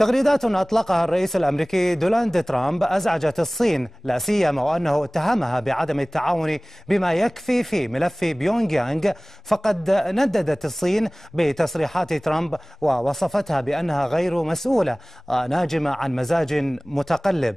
تغريدات أطلقها الرئيس الأمريكي دونالد ترامب أزعجت الصين لا سيما وأنه اتهمها بعدم التعاون بما يكفي في ملف بيونغ يانغ فقد نددت الصين بتصريحات ترامب ووصفتها بأنها غير مسؤولة ناجمة عن مزاج متقلب.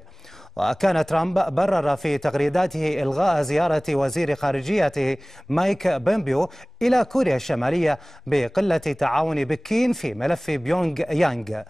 وكان ترامب برر في تغريداته إلغاء زيارة وزير خارجيته مايك بومبيو إلى كوريا الشمالية بقلة تعاون بكين في ملف بيونغ يانغ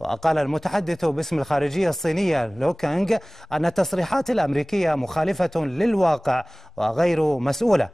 وقال المتحدث باسم الخارجية الصينية لو كانغ أن التصريحات الأمريكية مخالفة للواقع وغير مسؤولة.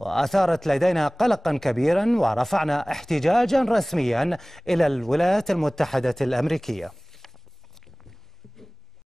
وأثارت لدينا قلقا كبيرا ورفعنا احتجاجا رسميا إلى الولايات المتحدة الأمريكية.